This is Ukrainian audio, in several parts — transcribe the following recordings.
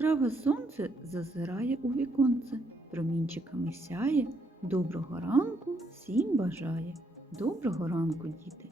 Яскраве сонце зазирає у віконце, промінчиками сяє. Доброго ранку всім бажає. Доброго ранку, діти.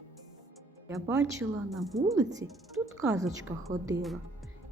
Я бачила на вулиці, тут казочка ходила.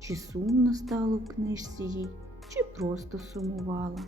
Чи сумно стало в книжці їй, чи просто сумувала.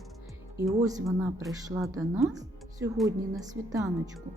І ось вона прийшла до нас сьогодні на світаночку.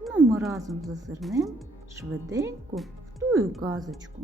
Ну, ми разом зазирнем швиденько в тую казочку.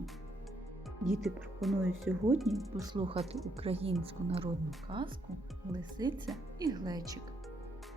Діти пропоную сьогодні послухати українську народну казку Лисиця і Глечик.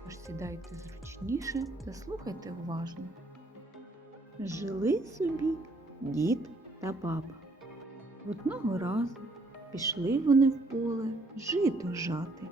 Тож сідайте зручніше та слухайте уважно. Жили собі дід та баба. Одного разу пішли вони в поле жито жати.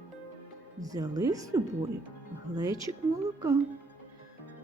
Взяли з собою глечик молока.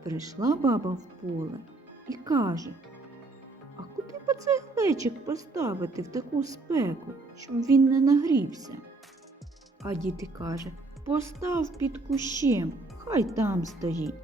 Прийшла баба в поле і каже, куди цей глечик поставити в таку спеку, щоб він не нагрівся? А дід і каже, постав під кущем, хай там стоїть.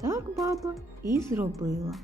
Так баба і зробила.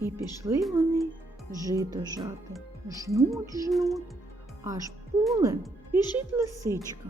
І пішли вони жито жати. Жнуть, жнуть, аж поле біжить лисичка.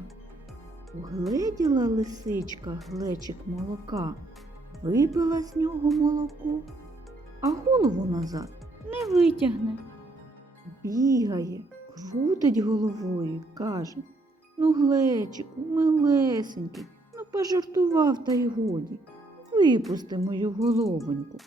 Угледіла лисичка глечик молока, випила з нього молоко, а голову назад не витягне. Бігає, крутить головою, каже Ну, глечику, милесенький, ну пожартував та й годі. Випусти мою головоньку.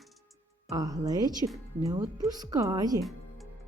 А глечик не отпускає.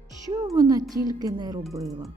Що вона тільки не робила.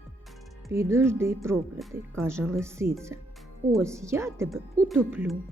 Підожди, проклятий, каже лисиця. Ось я тебе утоплю.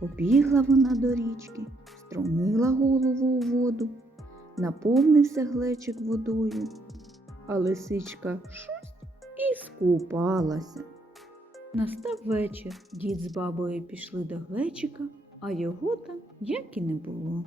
Побігла вона до річки, стромила голову у воду, наповнився глечик водою, а лисичка шусть і скупалася. Настав вечір, дід з бабою пішли до глечика, а його там як і не було.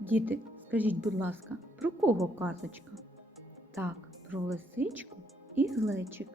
Діти, скажіть, будь ласка, про кого казочка? Так, про лисичку і глечик.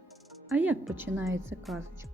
А як починається казочка?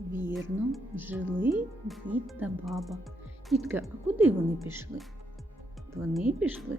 Вірно, жили дід та баба. Дітки, а куди вони пішли? Вони пішли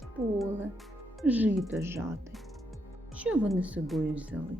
в поле, жито жати. Що вони з собою взяли?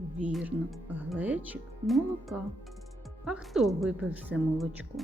Вірно, глечик молока. А хто випив все молочко?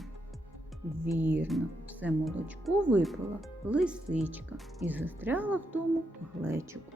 Вірно, все молочко випила лисичка і застряла в тому глечику.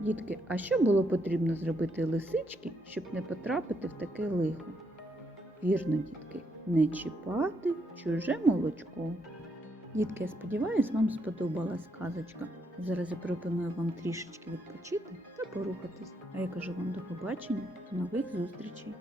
Дітки, а що було потрібно зробити лисички, щоб не потрапити в таке лихо? Вірно, дітки, не чіпати чуже молочко. Дітки, я сподіваюся, вам сподобалась казочка. Зараз я пропоную вам трішечки відпочити та порухатись. А я кажу вам до побачення, до нових зустрічей.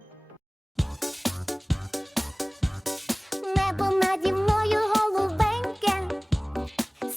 Небо наді мною голубеньке,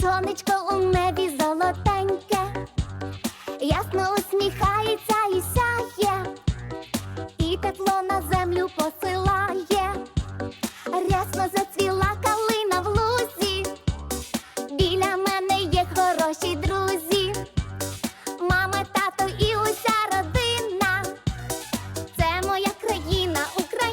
сонечко у небі золотеньке, ясно усміхається і сяє,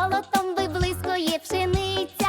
золотом виблискує пшениця,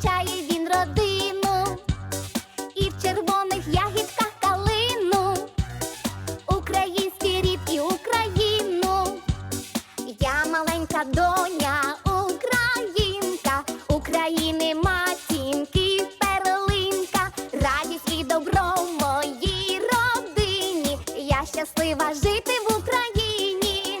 щаслива жити в Україні.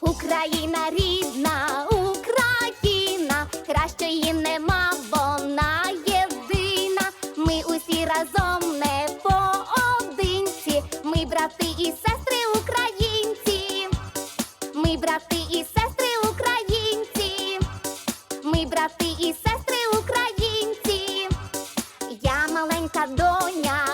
Україна рідна, Україна, кращої нема, вона єдина. Ми усі разом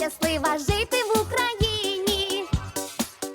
щаслива жити в Україні.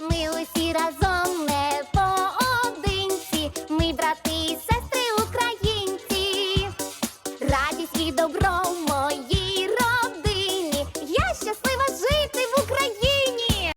Ми усі разом не поодинці, ми брати і сестри.